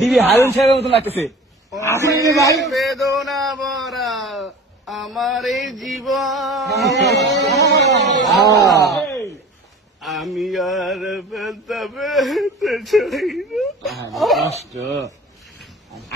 দিবি হারুন সাহেবের মতো লাগতেছে। বেদনা ভরা আমার এই জীবন। আমি আর চাই না কষ্ট।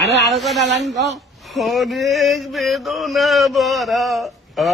আরে আরও কথা লাইন অনেক বেদনা ভরা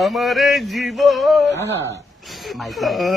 আমার এই জীবন।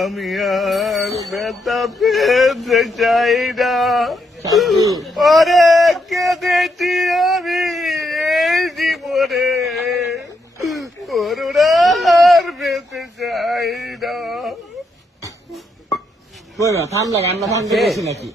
আমি আর ব্যথা পেতে চাই না। অনেক কেঁদেছি আমি এই জীবনে। করুণার পেতে চাই না। কই না থাম আমরা থামতে গেছি নাকি?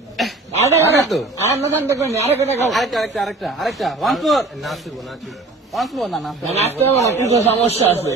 আরেকটা কথা তো আমরা থামতে করিনি আরেকটা খাও আরেকটা আরেকটা আরেকটা আরেকটা ওয়ান্স মোর নাচবো নাচবো। ওয়ান্স মোর না নাচবো নাচতে হবে না কিছু সমস্যা আছে।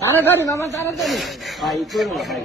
তাড়াতাড়ি মামা তাড়াতাড়ি। ভাই করব ভাই?